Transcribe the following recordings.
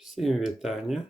Всім вітання.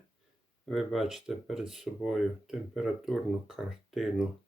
Ви бачите перед собою температурну картину,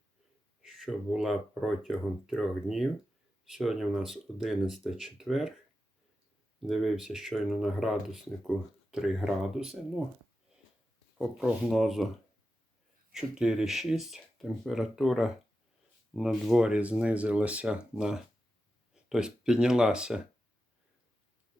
що була протягом трьох днів. Сьогодні у нас 11 четверг. Дивився щойно на градуснику 3 градуси. Ну, по прогнозу 4,6. Температура на дворі знизилася на, тобто піднялася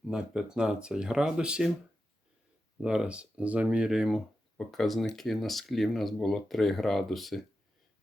на 15 градусів. Зараз замірюємо показники на склі. У нас було 3 градуси.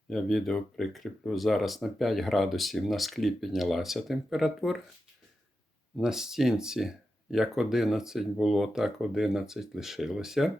Я відео прикріплю. Зараз на 5 градусів на склі піднялася температура. На стінці як 11 було, так 11 лишилося.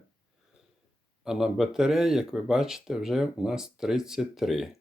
А на батареї, як ви бачите, вже у нас 33.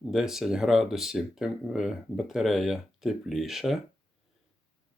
10 градусів е, батарея тепліша.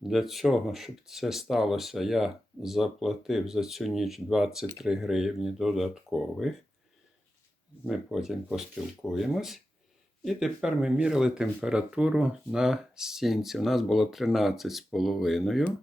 Для цього, щоб це сталося, я заплатив за цю ніч 23 гривні додаткових. Ми потім поспілкуємось. І тепер ми міряли температуру на стінці. У нас було 13,5.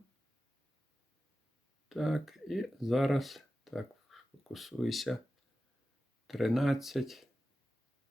Так, і зараз так, фокусуйся. 13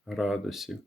градусів.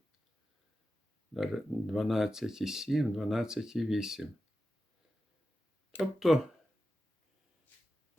12,7, 12,8. Тобто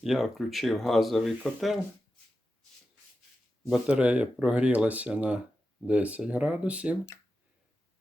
я включив газовий котел. Батарея прогрілася на 10 градусів.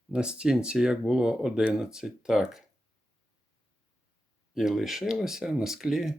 На стінці, як було 11, так і лишилося на склі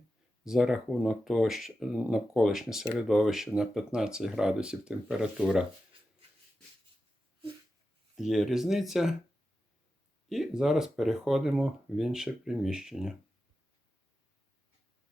за рахунок того, що навколишнє середовище на 15 градусів температура є різниця. І зараз переходимо в інше приміщення.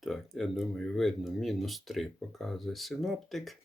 Так, я думаю, видно, мінус 3 показує синоптик.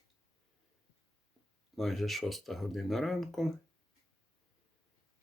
Майже 6 година ранку.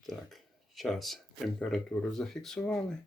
Так, час температуру зафіксували.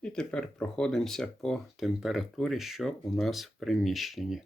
І тепер проходимося по температурі, що у нас в приміщенні.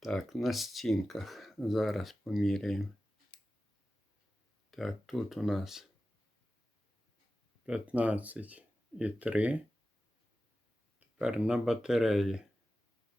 Так, на стінках зараз поміряємо. Так, тут у нас 15,3. Тепер на батареї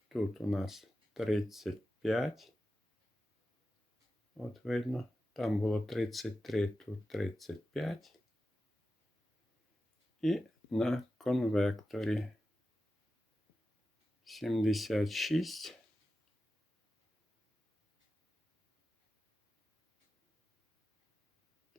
тут у нас 35. От видно. Там було 33, тут 35. І на конвекторі 76.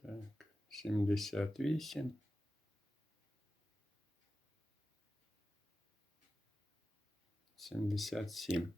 Так, 78. Сімдесят сім.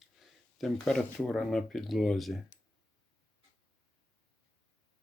Температура на підлозі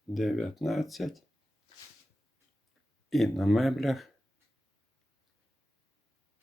19. І на меблях.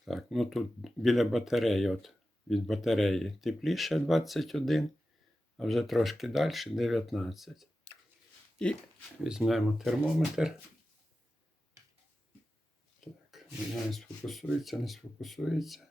Так, ну тут біля батареї, от від батареї тепліше 21, а вже трошки далі 19. І візьмемо термометр. Так, не знаю, сфокусується, не сфокусується.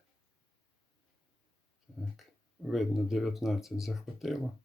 Так, видно, 19 захватило.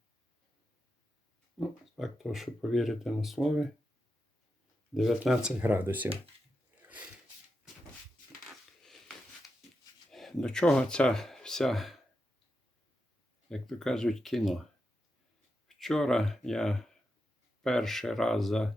Ну, так, то, що повірите на слові. 19 градусів. До чого ця вся, як то кажуть, кіно? Вчора я перший раз за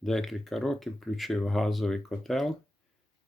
декілька років включив газовий котел,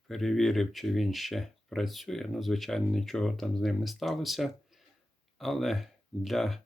перевірив, чи він ще працює. Ну, звичайно, нічого там з ним не сталося. Але для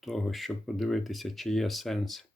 того, щоб подивитися, чи є сенс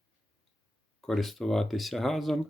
користуватися газом,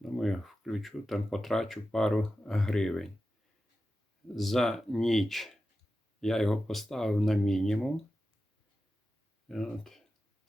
думаю, включу там потрачу пару гривень. За ніч я його поставив на мінімум. От.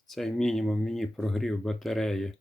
Цей мінімум мені прогрів батареї,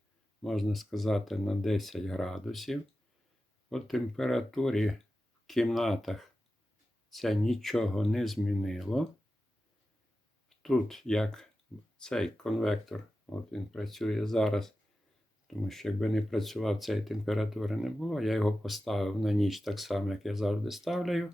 можна сказати, на 10 градусів. По температурі кімнатах це нічого не змінило. Тут як цей конвектор, от він працює зараз, тому що якби не працював, цієї температури не було. Я його поставив на ніч так само, як я завжди ставлю.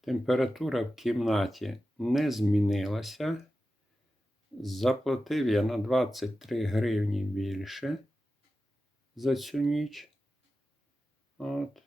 Температура в кімнаті не змінилася. Заплатив я на 23 гривні більше за цю ніч. От.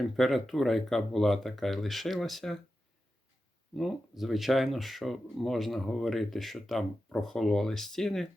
Температура, яка була, така і лишилася. Ну, звичайно, що можна говорити, що там прохололи стіни,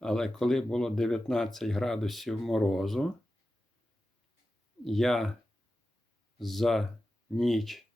але коли було 19 градусів морозу, я за ніч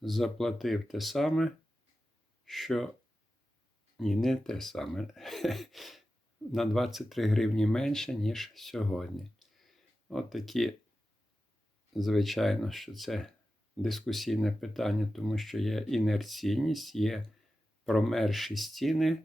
заплатив те саме, що ні, не те саме. На 23 гривні менше, ніж сьогодні. От такі, звичайно, що це дискусійне питання, тому що є інерційність, є промерші стіни.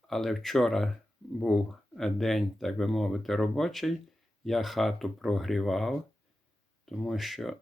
Але вчора був день, так би мовити, робочий. Я хату прогрівав, тому що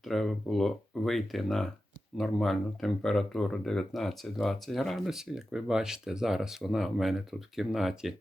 треба було вийти на нормальну температуру 19-20 градусів. Як ви бачите, зараз вона в мене тут в кімнаті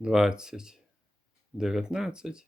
20-19.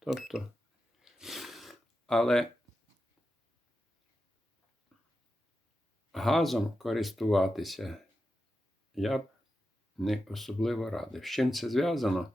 Тобто, але газом користуватися я б не особливо радив. З чим це зв'язано?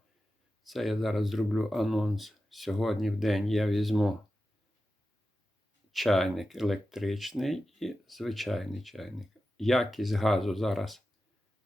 Це я зараз зроблю анонс. Сьогодні в день я візьму чайник електричний і звичайний чайник. Якість газу зараз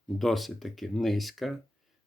досить таки низька.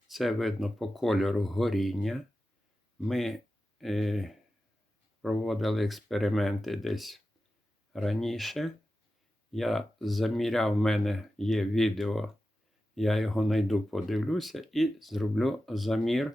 Це видно по кольору горіння. Ми проводили експерименти десь раніше. Я заміряв, в мене є відео, я його знайду, подивлюся і зроблю замір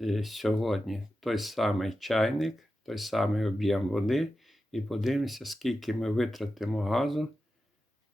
е, сьогодні. Той самий чайник, той самий об'єм води і подивимося, скільки ми витратимо газу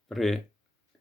при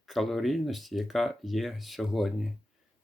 калорійності, яка є сьогодні.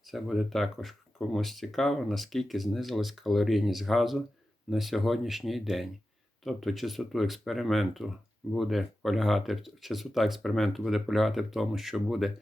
Це буде також комусь цікаво, наскільки знизилась калорійність газу на сьогоднішній день. Тобто частоту експерименту буде полягати, частота експерименту буде полягати в тому, що буде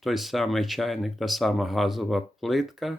той самий чайник, та сама газова плитка,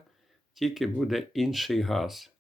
тільки буде інший газ.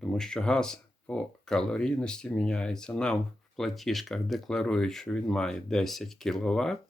Тому що газ по калорійності міняється. Нам в платіжках декларують, що він має 10 кВт.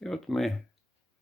І от ми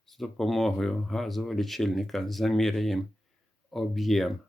з допомогою газового лічильника заміряємо об'єм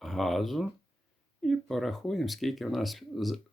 газу і порахуємо, скільки в нас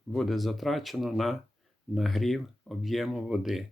буде затрачено на нагрів об'єму води.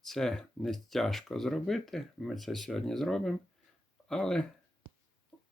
Це не тяжко зробити, ми це сьогодні зробимо. Але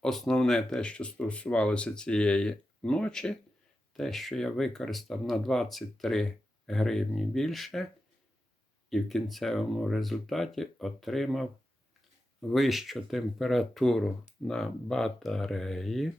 основне те, що стосувалося цієї ночі, те, що я використав на 23 гривні більше, і в кінцевому результаті отримав вищу температуру на батареї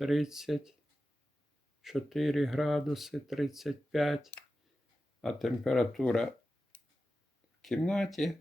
34 градуси 35, а температура в кімнаті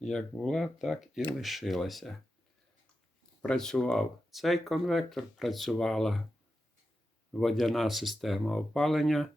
як була, так і лишилася. Працював цей конвектор, працювала водяна система опалення,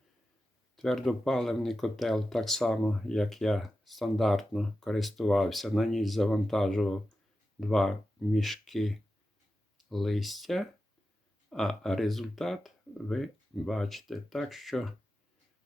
твердопаливний котел, так само, як я стандартно користувався, на ній завантажував два мішки листя, а результат ви бачите. Так що,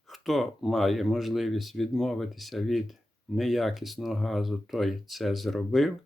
хто має можливість відмовитися від неякісного газу, той це зробив.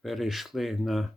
Перейшли на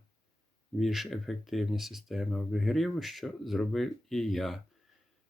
більш ефективні системи обігріву, що зробив і я.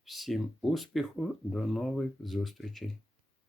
Всім успіху, до нових зустрічей!